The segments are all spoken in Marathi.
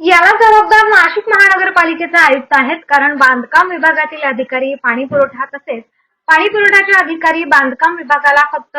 याला जबाबदार नाशिक महानगरपालिकेचे आयुक्त आहेत कारण बांधकाम विभागातील अधिकारी पाणी पुरवठा तसेच पाणी पुरवठ्याचे अधिकारी बांधकाम विभागाला फक्त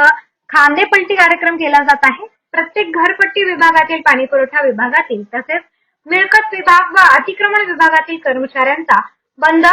खांदेपलटी कार्यक्रम केला जात आहे. प्रत्येक घरपट्टी विभागातील पाणी पुरवठा विभागातील तसेच मिळकत विभाग व अतिक्रमण विभागातील कर्मचाऱ्यांचा बंद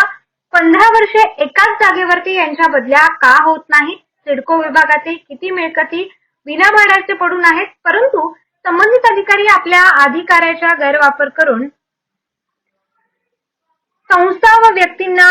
पंधरा वर्षे एकाच जागेवरती यांच्या बदल्या का होत नाहीत? सिडको विभागातील किती मिळकती विना भाड्याचे पडून आहेत? परंतु संबंधित अधिकारी आपल्या अधिकाऱ्याचा गैरवापर करून संस्था व व्यक्तींना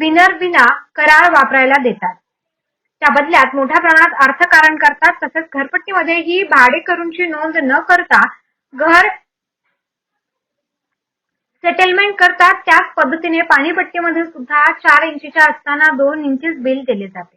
विनरविना करार वापरायला देतात. त्या बदल्यात मोठ्या प्रमाणात अर्थकारण करतात तसेच घरपट्टीमध्ये ही भाडेकरूंची नोंद न करता घर सेटलमेंट करतात. त्याच पद्धतीने पाणीपट्टीमध्ये सुद्धा चार इंचीच्या असताना दोन इंचीच बिल दिले जाते.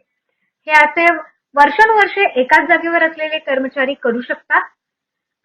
हे असे वर्षानुवर्षे एकाच जागेवर असलेले कर्मचारी करू शकतात.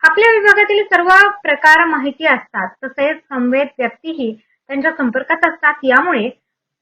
आपल्या विभागातील सर्व प्रकार माहिती असतात. तसेच संवेद व्यक्तीही त्यांच्या संपर्कात असतात. यामुळे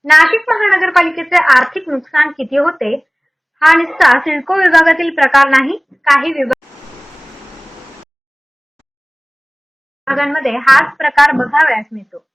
नाशिक महानगरपालिकेचे आर्थिक नुकसान किती होते? हा निस्ता सिडको विभागातील प्रकार नाही काही विभागांमध्ये हाच प्रकार बघावयास मिळतो.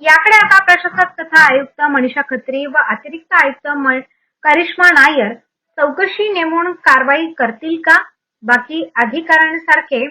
याकडे आता प्रशासक तथा आयुक्त मनीषा खत्री व अतिरिक्त आयुक्त म- करिश्मा नायर चौकशी नेमून कारवाई करतील का? बाकी अधिकाऱ्यांसारखे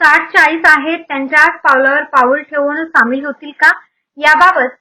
साठ चाळीस आहेत त्यांच्या पावलावर पाऊल ठेवून सामील होतील का? याबाबत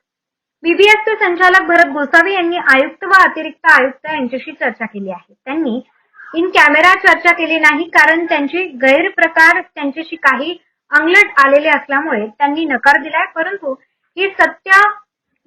बीबीएसचे संचालक भरत गोसावी यांनी आयुक्त व अतिरिक्त आयुक्त यांच्याशी चर्चा केली आहे. त्यांनी इन कॅमेरा चर्चा केली नाही कारण त्यांची गैरप्रकार त्यांच्याशी काही अंगलट आलेले असल्यामुळे त्यांनी नकार दिलाय परंतु ही सत्य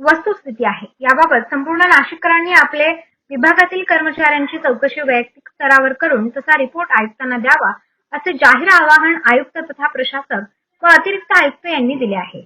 वस्तुस्थिती आहे. याबाबत संपूर्ण नाशिककरांनी आपले विभागातील कर्मचाऱ्यांची चौकशी वैयक्तिक स्तरावर करून तसा रिपोर्ट आयुक्तांना द्यावा असे जाहीर आवाहन आयुक्त तथा प्रशासक व अतिरिक्त आयुक्त यांनी दिले आहे.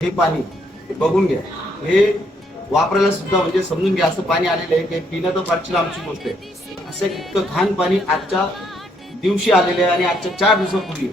हे पाणी बघून घ्या. हे वापरायला सुद्धा म्हणजे समजून घ्या असं पाणी आलेलं आहे की पिणं तर फारशी आमची गोष्ट आहे. असं इतकं घाण पाणी आजच्या दिवशी आलेलं आहे आणि आजच्या चार दिवसापूर्वी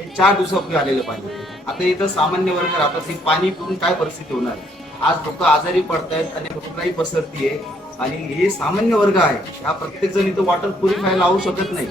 हे चार दिवसापूर्वी आलेलं पाणी आता इथं सामान्य वर्ग राहतात पाणी पिऊन काय परिस्थिती होणार आज लोक आजारी पडतायत आणि रोगराई पसरतीये. आणि हे सामान्य वर्ग आहे. हा प्रत्येक जण इथं वॉटर प्युरिफाय लावू शकत नाही.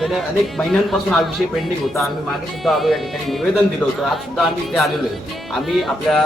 गेल्या अनेक महिन्यांपासून हा विषय पेंडिंग होता. आम्ही मागे सुद्धा आलो या ठिकाणी निवेदन दिलं होतं. आज सुद्धा आम्ही इथे आलेलो आहे. आम्ही आपल्या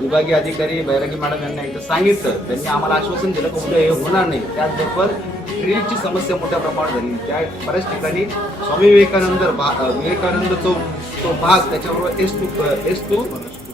विभागीय अधिकारी बैरागी मॅडम यांना इथं सांगितलं. त्यांनी आम्हाला आश्वासन दिलं की उद्या हे होणार नाही. त्याचबरोबर ट्रेनची समस्या मोठ्या प्रमाणात झाली. त्या बऱ्याच ठिकाणी स्वामी विवेकानंद विवेकानंद तो तो भाग त्याच्याबरोबर S two S two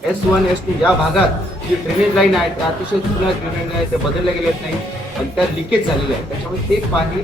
S one S two या भागात जी ड्रेनेज लाईन आहे त्या अतिशय जुन्या ड्रेनेज आहे ते बदलल्या गेलेत नाही आणि त्या लिकेज झालेल्या आहे त्याच्यामुळे ते पाणी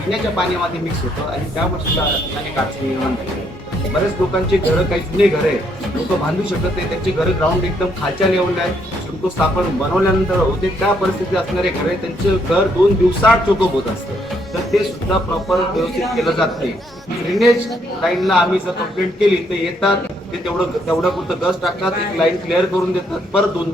पिण्याच्या पाण्यामध्ये मिक्स होतं आणि त्यामुळे सुद्धा अनेक अडचणी निर्माण झालेल्या बरेच लोकांचे लोकांची घरं काही जुने घर आहे लोक बांधू शकत नाही. त्यांची घरं ग्राउंड एकदम खालच्या लेवलला आहे शिल्को स्थापन बनवल्यानंतर होते त्या परिस्थितीत असणारे घर आहे त्यांचं घर दोन दिवसात चोकप होत असतं. ते सुद्धा प्रॉपर व्यवस्थित केलं जात नाही. ड्रेनेज लाईनला आम्ही जर कंप्लेंट केली तर येतात ते तेवढं तेवढं पुरतं गस टाकतात एक लाईन क्लिअर करून देतात परत दोन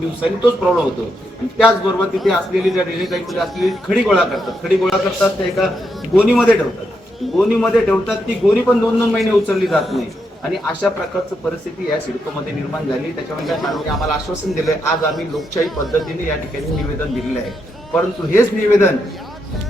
दिवसांनी तोच प्रॉब्लेम होतो. आणि त्याचबरोबर तिथे असलेली ज्या ड्रेनेज लाईनमध्ये असलेली खडी गोळा करतात. खडी गोळा करतात ते एका गोणीमध्ये ठेवतात. गोणीमध्ये ठेवतात ती गोणी पण दोन दोन महिने उचलली जात नाही. आणि अशा प्रकारची परिस्थिती या सिडकोमध्ये निर्माण झाली. त्याच्यामुळे त्या आम्हाला आश्वासन दिलंय. आज आम्ही लोकशाही पद्धतीने या ठिकाणी निवेदन दिलेलं आहे. परंतु हेच निवेदन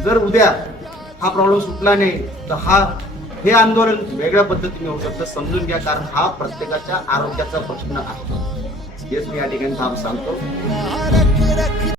जर उद्या हा प्रॉब्लेम सुटला नाही तर हा हे आंदोलन वेगळ्या पद्धतीने होऊ शकतं. समजून घ्या कारण हा प्रत्येकाच्या आरोग्याचा प्रश्न आहे. हेच मी या ठिकाणी थांब सांगतो.